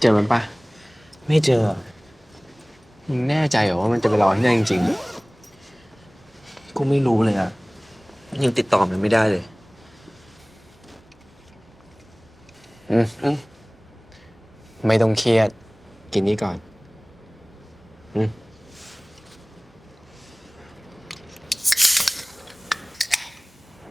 เจอมันปะไม่เจอ มึงแน่ใจเหรอว่ามันจะไปรอที่นั่นจริงกูไม่รู้เลยอะยังติดต่อมันไม่ได้เลย ๆอืมอืมไม่ต้องเครียด กินนี้ก่อน อืม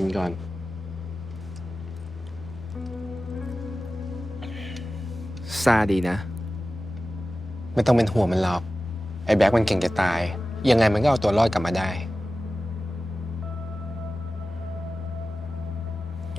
กินก่อน ซาดีนะ ไม่ต้องเป็นห่วงมันหรอก ไอ้แบ็คมันเก่งจะตาย ยังไงมันก็เอาตัวรอดกลับมาได้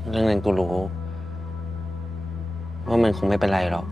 เรื่องนั้นกูรู้ ว่ามันคงไม่เป็นไรหรอก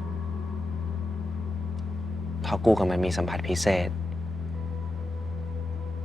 เพราะกูกับมันมีสัมผัสพิเศษ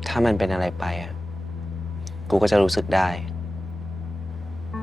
ถ้ามันเป็นอะไรไปอะกูก็จะรู้สึกได้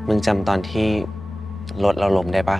มึงจำตอนที่รถเราล้มได้ปะ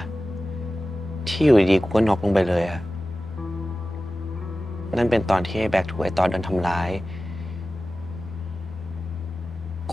ที่อยู่ดีๆกูก็น็อกลงไปเลยอะนั่นเป็นตอนที่ไอ้แบกถูกไอ้ตอนโดนทำร้าย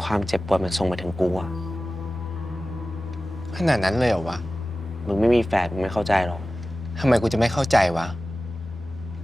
ความเจ็บปวดมันส่งมาถึงกูอะขนาดนั้นเลยเหรอวะ มึงไม่มีแฟนมึงไม่เข้าใจหรอก ทำไมกูจะไม่เข้าใจวะ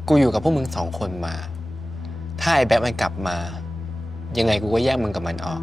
กูอยู่กับพวกมึงสองคนมา ถ้าไอ้แบ็คมันกลับมา ยังไงกูก็แยกมึงกับมันออก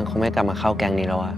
มันคงไม่กลับมาเข้าแก๊งนี้แล้วอะ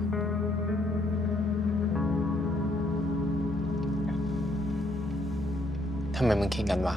ทำไมมึงคิดกันวะ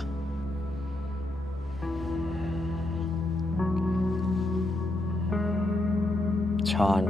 ชอน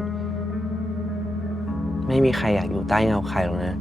ไม่มีใครอยากอยู่ใต้เงาใครหรอกนะ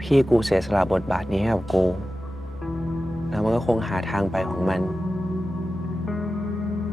พี่กูเสียสละบทบาทนี้ให้กับกู แล้วมันก็คงหาทางไปของมัน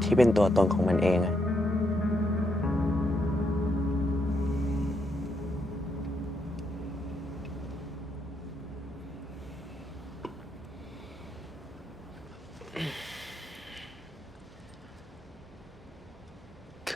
ที่เป็นตัวตนของมันเองอะ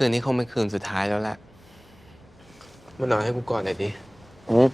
คืนนี้คงเป็นคืนสุดท้ายแล้วแหละมานอนให้กูก่อนหน่อยดิอืม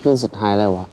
คืนสุดท้ายแล้ววะ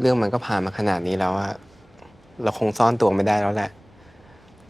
เรื่องมันก็ผ่านมาขนาดนี้แล้วอะเราคงซ่อนตัวไม่ได้แล้วแหละ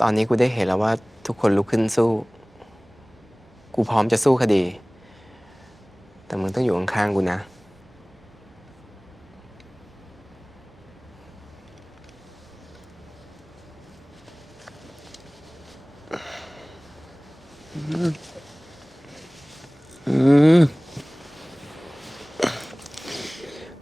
ตอนนี้กูได้เห็นแล้วว่าทุกคนลุกขึ้นสู้ กูพร้อมจะสู้คดี แต่มึงต้องอยู่ข้างๆกูนะ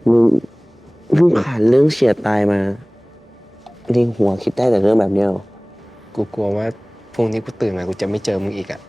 มึงมึงผ่านเรื่องเฉียดตายมาดิงหัวคิดได้แต่เรื่องแบบเนี้ยเหรอกูกลัวว่าพรุ่งนี้กูตื่นมากูจะไม่เจอมึงอีกอะ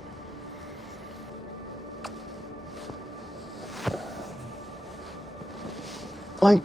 โอ้ย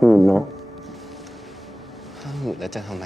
หืมเนาะถ้าหงุดแล้วจะทำไม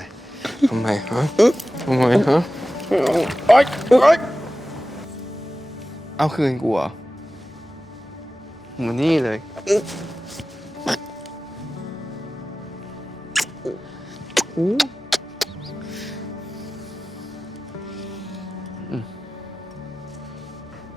ทำไมฮะ ทำไมฮะ โอ๊ยโอ๊ยเอาคืนกูเหรอมานี่เลย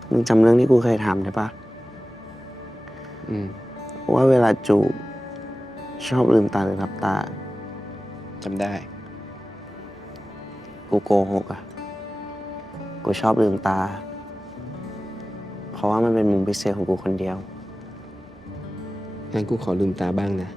มึงจำเรื่องที่กูเคยทำได้ปะอืมว่าเวลาจูบชอบลืมตาหรือหลับตา จำได้ กูโกหกอะ กูชอบลืมตา เพราะว่ามันเป็นมุมพิเศษของกูคนเดียว งั้นกูขอลืมตาบ้างนะ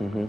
อือฮึ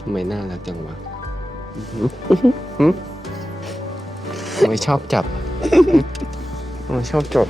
ทำไมน่ารักจังวะทำไมชอบจับทำไมชอบจับ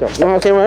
จบมากใช่ไหม